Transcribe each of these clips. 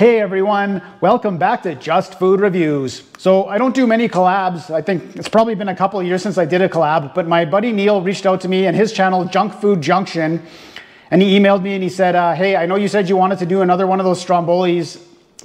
Hey everyone, welcome back to Just Food Reviews. So I don't do many collabs. I think it's probably been a couple years since I did a collab, but my buddy Neil reached out to me and his channel, Junk Food Junction, and he emailed me and he said, uh, hey, I know you said you wanted to do another one of those strombolis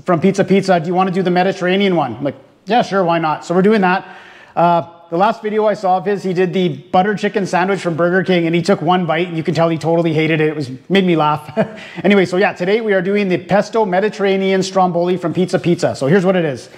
from Pizza Pizza. Do you want to do the Mediterranean one? I'm like, yeah, sure, why not? So we're doing that. Uh, the last video I saw of his, he did the butter chicken sandwich from Burger King and he took one bite and you can tell he totally hated it. It was made me laugh. anyway, so yeah, today we are doing the pesto Mediterranean stromboli from Pizza Pizza. So here's what it is.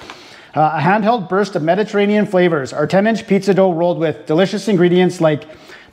Uh, a handheld burst of Mediterranean flavors. Our 10-inch pizza dough rolled with delicious ingredients like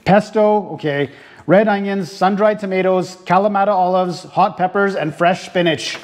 pesto, okay, red onions, sun-dried tomatoes, Kalamata olives, hot peppers, and fresh spinach.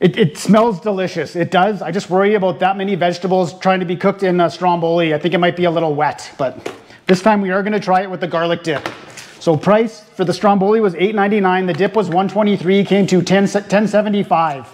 It, it, smells delicious. It does. I just worry about that many vegetables trying to be cooked in a stromboli. I think it might be a little wet, but this time we are going to try it with the garlic dip. So price for the stromboli was $8.99. The dip was $123, came to 10, 10.75.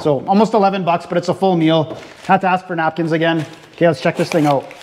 So almost 11 bucks, but it's a full meal. Had to ask for napkins again. Okay, let's check this thing out.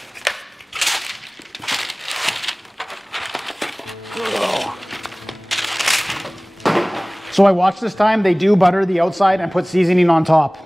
So I watched this time, they do butter the outside and put seasoning on top.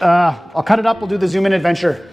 Uh, I'll cut it up, we'll do the zoom in adventure.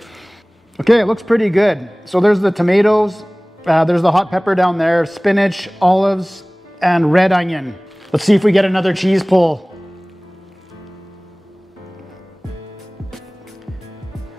Okay, it looks pretty good. So there's the tomatoes, uh, there's the hot pepper down there, spinach, olives, and red onion. Let's see if we get another cheese pull.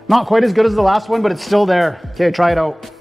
Not quite as good as the last one, but it's still there. Okay, try it out.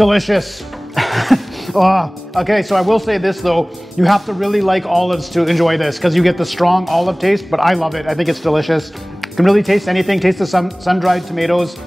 Delicious. oh, okay, so I will say this though, you have to really like olives to enjoy this because you get the strong olive taste, but I love it. I think it's delicious. Can really taste anything. Taste the sun, sun-dried tomatoes.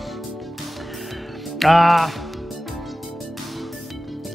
Ah, uh,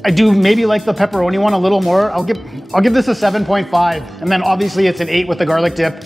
I do maybe like the pepperoni one a little more. I'll give I'll give this a 7.5. And then obviously it's an eight with the garlic dip.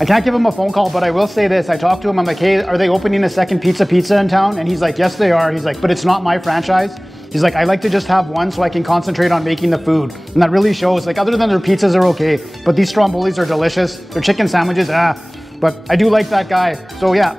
I can't give him a phone call, but I will say this. I talked to him, I'm like, hey, are they opening a second Pizza Pizza in town? And he's like, yes, they are. He's like, but it's not my franchise. He's like, I like to just have one so I can concentrate on making the food. And that really shows, like other than their pizzas are okay, but these strombolis are delicious. Their chicken sandwiches, ah, but I do like that guy. So yeah,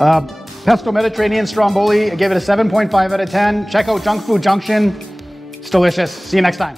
uh, Pesto Mediterranean Stromboli, I gave it a 7.5 out of 10. Check out Junk Food Junction. It's delicious. See you next time.